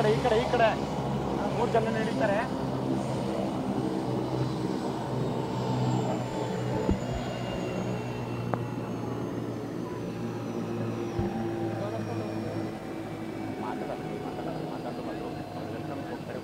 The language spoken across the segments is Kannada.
ಕಡೆ ಈ ಕಡೆ ಈ ಕಡೆ ಮೂರು ಜನ ನಡೀತಾರೆ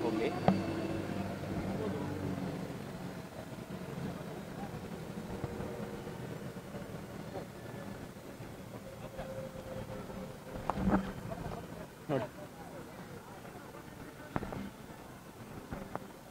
ಹೋಗ್ಲಿ ನೋಡಿ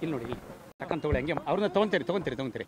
ಇಲ್ಲಿ ನೋಡಿ, ಇಲ್ಲಿ. ತಕ್ಕಂತ ತಗೊಳ್ಳಿ, ಹಂಗೆ ಅವ್ರನ್ನ ತೊಗೊಂತೀರಿ ತೊಗೊಂತೀರಿ ತೊಗೊಂತೀರಿ.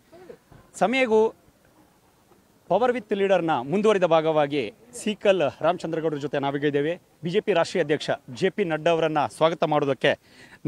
ಸಮಯಗೂ ಪವರ್ ವಿತ್ ಲೀಡರ್ನ ಮುಂದುವರಿದ ಭಾಗವಾಗಿ ಸೀಕಲ್ ರಾಮಚಂದ್ರಗೌಡರ ಜೊತೆ ನಾವೀಗ ಇದ್ದೇವೆ ಬಿಜೆಪಿ ರಾಷ್ಟ್ರೀಯ ಅಧ್ಯಕ್ಷ ಜೆ ಪಿ ನಡ್ಡಾ ಅವರನ್ನು ಸ್ವಾಗತ ಮಾಡೋದಕ್ಕೆ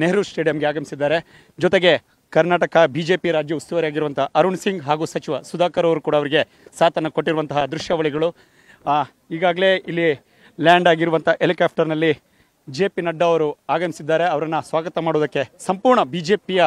ನೆಹರು ಸ್ಟೇಡಿಯಂಗೆ ಆಗಮಿಸಿದ್ದಾರೆ. ಜೊತೆಗೆ ಕರ್ನಾಟಕ ಬಿಜೆಪಿ ರಾಜ್ಯ ಉಸ್ತುವಾರಿಯಾಗಿರುವಂಥ ಅರುಣ್ ಸಿಂಗ್ ಹಾಗೂ ಸಚಿವ ಸುಧಾಕರ್ ಅವರು ಕೂಡ ಅವರಿಗೆ ಸಾಥನ್ನು ಕೊಟ್ಟಿರುವಂತಹ ದೃಶ್ಯಾವಳಿಗಳು. ಈಗಾಗಲೇ ಇಲ್ಲಿ ಲ್ಯಾಂಡ್ ಆಗಿರುವಂಥ ಹೆಲಿಕಾಪ್ಟರ್ನಲ್ಲಿ ಜೆ ಪಿ ನಡ್ಡಾ ಅವರು ಆಗಮಿಸಿದ್ದಾರೆ. ಅವರನ್ನು ಸ್ವಾಗತ ಮಾಡುವುದಕ್ಕೆ ಸಂಪೂರ್ಣ ಬಿಜೆಪಿಯ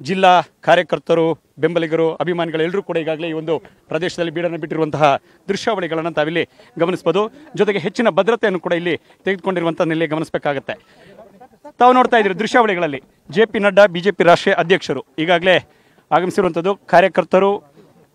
ಜಿಲ್ಲಾ ಕಾರ್ಯಕರ್ತರು, ಬೆಂಬಲಿಗರು, ಅಭಿಮಾನಿಗಳು ಎಲ್ಲರೂ ಕೂಡ ಈಗಾಗಲೇ ಈ ಒಂದು ಪ್ರದೇಶದಲ್ಲಿ ಬೀಡನ್ನು ಬಿಟ್ಟಿರುವಂತಹ ದೃಶ್ಯಾವಳಿಗಳನ್ನು ತಾವಿಲ್ಲಿ ಗಮನಿಸ್ಬೋದು ಜೊತೆಗೆ ಹೆಚ್ಚಿನ ಭದ್ರತೆಯನ್ನು ಕೂಡ ಇಲ್ಲಿ ತೆಗೆದುಕೊಂಡಿರುವಂಥ ಇಲ್ಲಿ ಗಮನಿಸಬೇಕಾಗತ್ತೆ. ತಾವು ನೋಡ್ತಾ ಇದ್ದೀರಿ ದೃಶ್ಯಾವಳಿಗಳಲ್ಲಿ ಜೆ ಪಿ ನಡ್ಡಾ, ಬಿಜೆಪಿ ರಾಷ್ಟ್ರೀಯ ಅಧ್ಯಕ್ಷರು ಈಗಾಗಲೇ ಆಗಮಿಸಿರುವಂಥದ್ದು ಕಾರ್ಯಕರ್ತರು,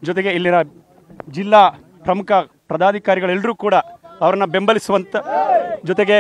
ಜೊತೆಗೆ ಇಲ್ಲಿನ ಜಿಲ್ಲಾ ಪ್ರಮುಖ ಪದಾಧಿಕಾರಿಗಳೆಲ್ಲರೂ ಕೂಡ ಅವರನ್ನು ಬೆಂಬಲಿಸುವಂಥ ಜೊತೆಗೆ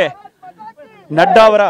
ನಡ್ಡಾ ಅವರ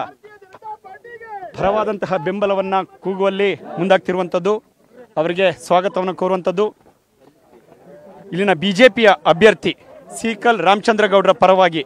ಪರವಾದಂತಹ ಬೆಂಬಲವನ್ನು ಕೂಗುವಲ್ಲಿ ಮುಂದಾಗ್ತಿರುವಂಥದ್ದು, ಅವರಿಗೆ ಸ್ವಾಗತವನ್ನು ಕೋರುವಂಥದ್ದು. ಇಲ್ಲಿನ ಬಿ ಜೆ ಪಿಯ ಅಭ್ಯರ್ಥಿ ಸೀಕಲ್ ರಾಮಚಂದ್ರಗೌಡರ ಪರವಾಗಿ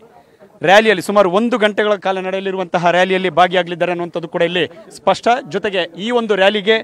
ರ್ಯಾಲಿಯಲ್ಲಿ ಸುಮಾರು ಒಂದು ಗಂಟೆಗಳ ಕಾಲ ನಡೆಯಲಿರುವಂತಹ ರ್ಯಾಲಿಯಲ್ಲಿ ಭಾಗಿಯಾಗಲಿದ್ದಾರೆ ಅನ್ನುವಂಥದ್ದು ಕೂಡ ಇಲ್ಲಿ ಸ್ಪಷ್ಟ. ಜೊತೆಗೆ ಈ ಒಂದು ರ್ಯಾಲಿಗೆ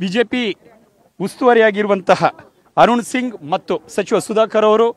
ಬಿ ಜೆ ಪಿ ಉಸ್ತುವಾರಿಯಾಗಿರುವಂತಹ ಅರುಣ್ ಸಿಂಗ್ ಮತ್ತು ಸಚಿವ ಸುಧಾಕರ್ ಅವರು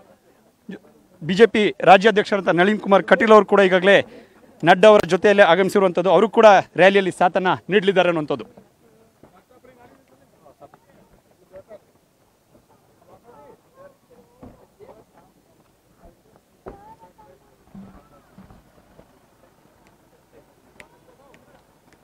ಬಿ ಜೆ ಪಿ ರಾಜ್ಯಾಧ್ಯಕ್ಷರಂತ ನಳಿನ್ ಕುಮಾರ್ ಕಟೀಲ್ ಅವರು ಕೂಡ ಈಗಾಗಲೇ ನಡ್ಡಾ ಅವರ ಜೊತೆಯಲ್ಲೇ ಆಗಮಿಸಿರುವಂಥದ್ದು, ಅವರು ಕೂಡ ರ್ಯಾಲಿಯಲ್ಲಿ ಸಾಥನ ನೀಡಲಿದ್ದಾರೆ ಅನ್ನುವಂಥದ್ದು.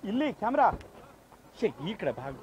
ಇಲ್ಲಿ ಕ್ಯಾಮ್ರಾ. ಈ ಕಡೆ ಭಾಗ.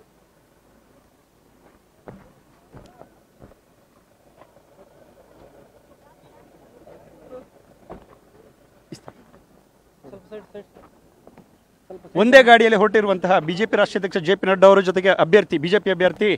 ಒಂದೇ ಗಾಡಿಯಲ್ಲಿ ಹೊರಟಿರುವಂತಹ ಬಿಜೆಪಿ ರಾಷ್ಟ್ರಾಧ್ಯಕ್ಷ ಜೆ ಪಿ ನಡ್ಡಾ ಅವರ ಜೊತೆಗೆ ಅಭ್ಯರ್ಥಿ ಬಿಜೆಪಿ ಅಭ್ಯರ್ಥಿ